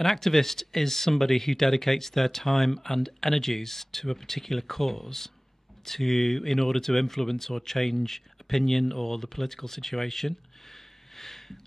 An activist is somebody who dedicates their time and energies to a particular cause to in order to influence or change opinion or the political situation.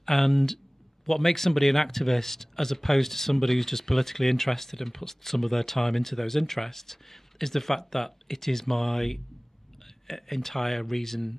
And what makes somebody an activist as opposed to somebody who's just politically interested and puts some of their time into those interests is the fact that it is my uh, entire reason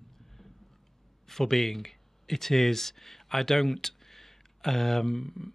for being. It is, I don't um,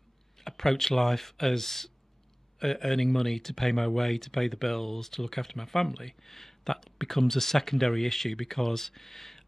approach life as uh, earning money to pay my way, to pay the bills, to look after my family. That becomes a secondary issue because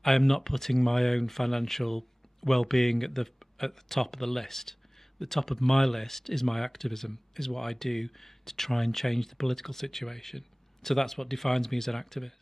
I am not putting my own financial well-being at the at the top of the list. The top of my list is my activism, is what I do to try and change the political situation. So that's what defines me as an activist.